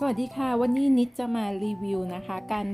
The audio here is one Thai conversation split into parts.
สวัสดีค่ะ วันนี้นิดจะมารีวิวนะคะ การ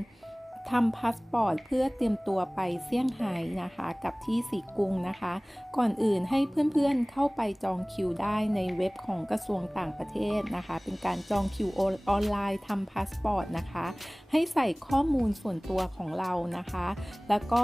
ทำพาสปอร์ตเพื่อเตรียมตัวไปเซี่ยงไฮ้นะคะ กับที่สีกุงนะคะ ก่อนอื่นให้เพื่อนๆเข้าไปจองคิวได้ในเว็บของกระทรวงต่างประเทศนะคะ เป็นการจองคิวออนไลน์ทำพาสปอร์ตนะคะ ให้ใส่ข้อมูลส่วนตัวของเรานะคะ แล้วก็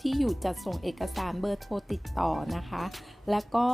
ที่อยู่จัดส่งเอกสารเบอร์โทรติดต่อนะคะ แล้วก็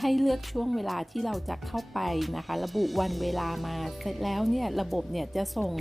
ให้เลือกช่วงเวลาที่เราจะเข้าไปนะคะ ระบุวันเวลามาเสร็จแล้วเนี่ยระบบเนี่ยจะส่ง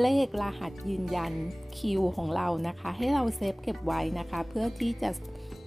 เลขรหัสยืนยันคิวของเรานะคะ ให้เราเซฟเก็บไว้นะคะ เพื่อที่จะ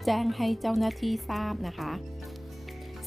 แจ้งให้เจ้าหน้าที่ทราบนะคะ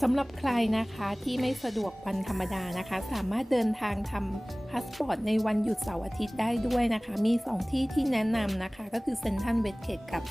สำหรับใครนะคะที่ไม่สะดวกวันธรรมดานะคะ สามารถเดินทางทำพาสปอร์ตในวันหยุดเสาร์อาทิตย์ได้ด้วยนะคะ มี 2 ที่ที่แนะนำนะคะ ก็คือเซนทันเวสเกตกับ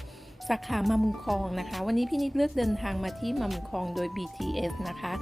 สาขามามุงคองนะคะ วันนี้พี่นิดเลือกเดินทางมาที่มามุงคองโดย BTS นะคะ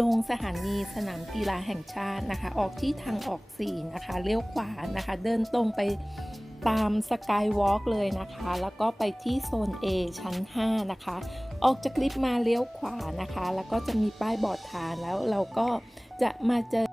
ลงสถานีสนามกีฬาแห่งชาตินะคะ ออกที่ทางออก4นะคะเลี้ยวขวานะคะ เดินตรงไปตามสกายวอล์กเลยนะคะ แล้วก็ไปที่โซน A ชั้น 5 นะคะ ออกจากลิฟต์มาเลี้ยวขวานะคะ แล้วก็จะมีป้ายบอกทางแล้วเราก็จะมาเจอ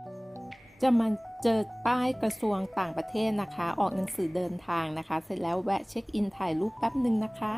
จะมา เจอป้ายกระทรวงต่างประเทศนะคะ ออกหนังสือเดินทางนะคะ เสร็จแล้วแวะเช็คอินถ่ายรูปแป๊บหนึ่งนะคะ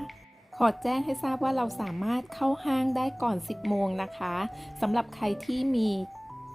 ขอแจ้งให้ทราบว่าเราสามารถเข้าห้างได้ก่อน 10 โมงนะคะสำหรับใครที่มี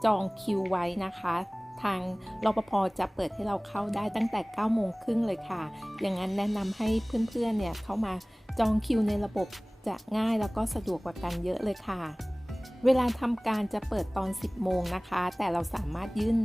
จองคิวไว้นะคะ ทางรปภจะเปิดให้เราเข้าได้ตั้งแต่ 9 โมงครึ่งเลยค่ะ อย่างนั้นแนะนำให้เพื่อนๆเนี่ยเข้ามาจองคิวในระบบจะง่ายแล้วก็สะดวกกว่ากันเยอะเลยค่ะ เวลาทำการจะเปิดตอน 10 โมงนะคะ แต่เราสามารถยื่น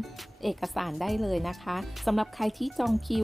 เอกสารได้เลยนะคะสำหรับใครที่จองคิว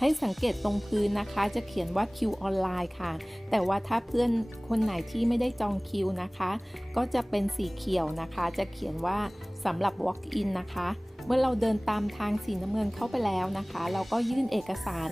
ให้สังเกตตรงพื้นนะคะ จะเขียนว่าคิวออนไลน์ค่ะ แต่ว่าถ้าเพื่อนคนไหนที่ไม่ได้จองคิวนะคะ ก็จะเป็นสีเขียวนะคะ จะเขียนว่าสำหรับ walk in นะคะ เมื่อเราเดินตามทางสีน้ำเงินเข้าไปแล้วนะคะ เราก็ยื่นเอกสาร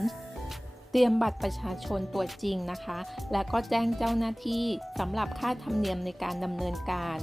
เตรียมบัตรประชาชนตัวจริงนะคะ แล้วก็แจ้งเจ้าหน้าที่สำหรับค่าธรรมเนียมในการดำเนินการ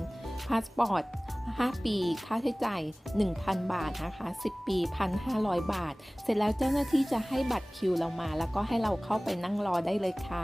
พาสปอร์ต 5 ปีค่าใช้จ่าย 1,000 บาทนะคะ 10 ปี 1,500 บาท เสร็จแล้วเจ้าหน้าที่จะให้บัตรคิวเรามา แล้วก็ให้เราเข้าไปนั่งรอได้เลยค่ะ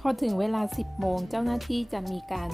พอถึงเวลา 10 โมงเจ้าหน้าที่จะมีการ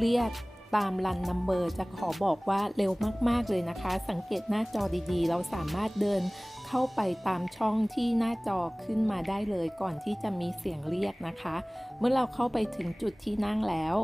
เรียกตามรันนัมเบอร์จะขอบอกว่าเร็วมาก ๆ เลยนะคะ สังเกตหน้าจอดีๆ เราสามารถเดินเข้าไปตามช่องที่หน้าจอขึ้นมาได้เลยก่อนที่จะมีเสียงเรียกนะคะ เมื่อเราเข้าไปถึงจุดที่นั่งแล้ว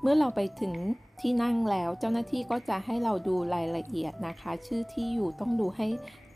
เมื่อเราไปถึง ที่นั่งแล้วเจ้าหน้าที่ก็จะให้เราดูรายละเอียดนะคะ ชื่อที่อยู่ต้องดูให้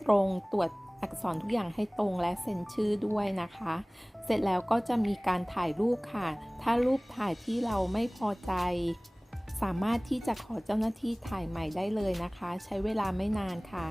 ตรงตรวจอักษรทุกอย่างให้ตรงและเซ็นชื่อด้วยนะคะ เสร็จแล้วก็จะมีการถ่ายรูปค่ะ ถ้ารูปถ่ายที่เราไม่พอใจ สามารถที่จะขอเจ้าหน้าที่ถ่ายใหม่ได้เลยนะคะ ใช้เวลาไม่นานค่ะ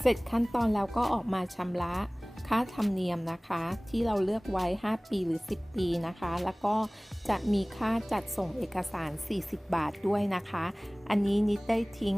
เสร็จขั้นตอนแล้วก็ออกมาชำระ ค่าธรรมเนียมนะคะที่เราเลือกไว้ 5 ปีหรือ 10 ปีนะคะ แล้วก็จะมีค่าจัดส่งเอกสาร 40 บาทด้วยนะคะ อันนี้นิดได้ทิ้ง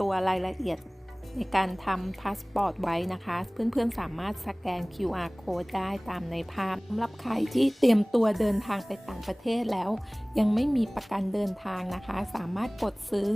ตัวรายละเอียดในการทำพาสปอร์ตไว้นะคะ เพื่อนๆสามารถสแกน QR code ได้ตามในภาพสำหรับใครที่เตรียมตัวเดินทางไปต่างประเทศแล้ว ยังไม่มีประกันเดินทางนะคะ สามารถกดซื้อ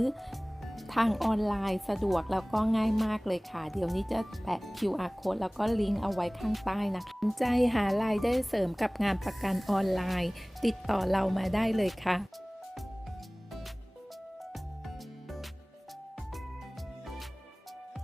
ทางออนไลน์สะดวกแล้วก็ง่ายมากเลยค่ะ เดี๋ยวนี้จะแปะ QR code แล้วก็ลิงก์เอาไว้ข้างใต้นะคะสนใจหารายได้เสริมกับงานประกันออนไลน์ ติดต่อเรามาได้เลยค่ะ